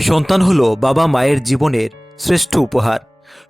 সন্তান হল বাবা মায়ের জীবনের শ্রেষ্ঠ উপহার।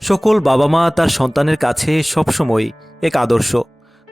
সকল বাবা মা তার সন্তানের কাছে সবসময় এক আদর্শ।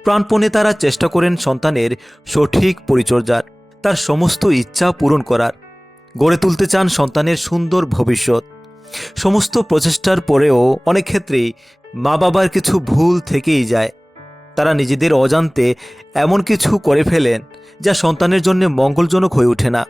প্রাণপণে তারা চেষ্টা করেন সন্তানের সঠিক পরিচর্যার, তার সমস্ত ইচ্ছা পূরণ করার। গড়ে তুলতে চান সন্তানের সুন্দর ভবিষ্যৎ। সমস্ত প্রচেষ্টার পরেও অনেক ক্ষেত্রেই মা বাবার কিছু ভুল থেকেই যায়। তারা নিজেদের অজান্তে এমন কিছু করে ফেলেন যা সন্তানের জন্য মঙ্গলজনক হয়ে ওঠে না।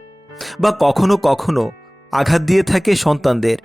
বা কখনো কখনো আঘাত দিয়ে থাকে সন্তানদের।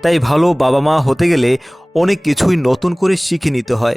তাই ভালো বাবা মা হতে গেলে অনেক কিছুই নতুন করে শিখে নিতে হয়।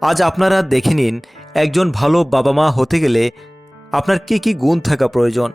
আজ আপনারা দেখে নিন, একজন ভালো বাবা মা হতে গেলে আপনার কী কী গুণ থাকা প্রয়োজন।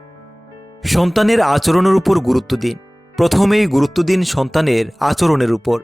সন্তানের আচরণের উপর গুরুত্ব দিন। প্রথমেই গুরুত্ব দিন সন্তানের আচরণের উপর।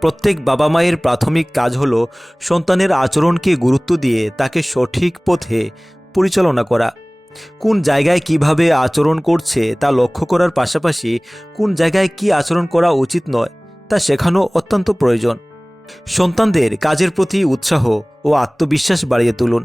প্রত্যেক বাবা মায়ের প্রাথমিক কাজ হলো সন্তানের আচরণকে গুরুত্ব দিয়ে তাকে সঠিক পথে পরিচালনা করা। কোন জায়গায় কীভাবে আচরণ করছে তা লক্ষ্য করার পাশাপাশি কোন জায়গায় কি আচরণ করা উচিত নয় তা শেখানো অত্যন্ত প্রয়োজন। সন্তানদের কাজের প্রতি উৎসাহ ও আত্মবিশ্বাস বাড়িয়ে তুলুন।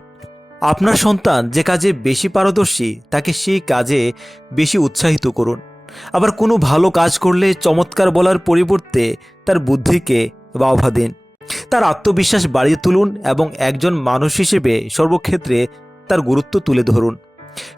আপনার সন্তান যে কাজে বেশি পারদর্শী তাকে সেই কাজে বেশি উৎসাহিত করুন। আবার কোনো ভালো কাজ করলে চমৎকার বলার পরিবর্তে তার বুদ্ধিকে বাহবা দিন। তার আত্মবিশ্বাস বাড়িয়ে তুলুন এবং একজন মানুষ হিসেবে সর্বক্ষেত্রে তার গুরুত্ব তুলে ধরুন।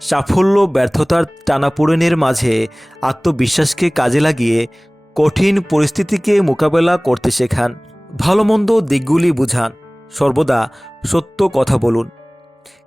সাফল্য, ব্যর্থতার টানাপোড়েনের মাঝে আত্মবিশ্বাসকে কাজে লাগিয়ে কঠিন পরিস্থিতিকে মোকাবেলা করতে শেখান। ভালো মন্দ দিকগুলি বুঝান। সর্বদা সত্য কথা বলুন।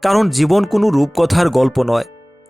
কারণ জীবন কোনো রূপকথার গল্প নয়।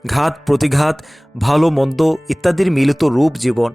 ঘাত, প্রতিঘাত, ভালো, মন্দ ইত্যাদির মিলিত রূপ জীবন।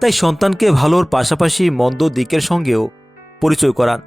তাই সন্তানকে ভালোর পাশাপাশি মন্দ দিকের সঙ্গেও পরিচয় করান।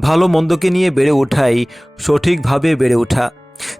ভালো, মন্দকে নিয়ে বেড়ে ওঠাই সঠিকভাবে বেড়ে ওঠা।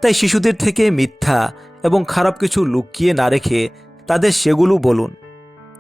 তাই শিশুদের থেকে মিথ্যা এবং খারাপ কিছু লুকিয়ে না রেখে তাদের সেগুলো বলুন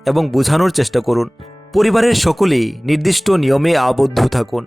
এবং বোঝানোর চেষ্টা করুন। পরিবারের সকলেই নির্দিষ্ট নিয়মে আবদ্ধ থাকুন।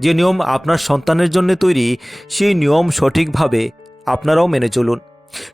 যে নিয়ম আপনার সন্তানের জন্য তৈরি, সেই নিয়ম সঠিকভাবে আপনারাও মেনে চলুন।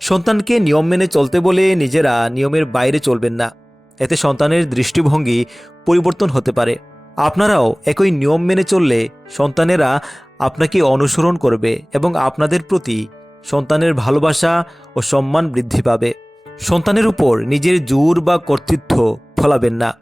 সন্তানকে নিয়ম মেনে চলতে বলে নিজেরা নিয়মের বাইরে চলবেন না। এতে সন্তানের দৃষ্টিভঙ্গি পরিবর্তন হতে পারে। আপনারাও একই নিয়ম মেনে চললে সন্তানেরা আপনাকে অনুসরণ করবে এবং আপনাদের প্রতি সন্তানের ভালোবাসা ও সম্মান বৃদ্ধি পাবে। সন্তানের উপর নিজের জোর বা কর্তৃত্ব ফলাবেন না।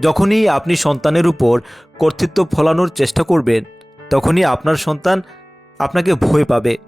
যখনই আপনি সন্তানের উপর কর্তৃত্ব ফলানোর চেষ্টা করবেন, তখনই আপনার সন্তান আপনাকে ভয় পাবে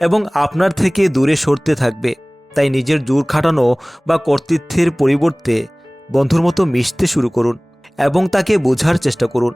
এবং আপনার থেকে দূরে সরতে থাকবে। তাই নিজের জোর খাটানো বা কর্তৃত্বের পরিবর্তে বন্ধুর মতো মিশতে শুরু করুন এবং তাকে বোঝার চেষ্টা করুন।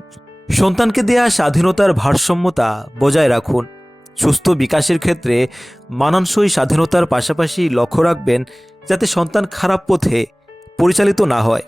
সন্তানকে দেয়া স্বাধীনতার ভারসাম্যতা বজায় রাখুন। সুস্থ বিকাশের ক্ষেত্রে মানানসই স্বাধীনতার পাশাপাশি লক্ষ্য রাখবেন যাতে সন্তান খারাপ পথে পরিচালিত না হয়।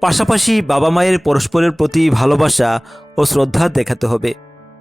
পাশাপাশি বাবা মায়ের পরস্পরের প্রতি ভালোবাসা ও শ্রদ্ধা দেখাতে হবে।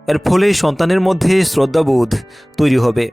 এর ফলে সন্তানের মধ্যে শ্রদ্ধাবোধ তৈরি হবে।